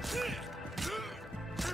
Yeah.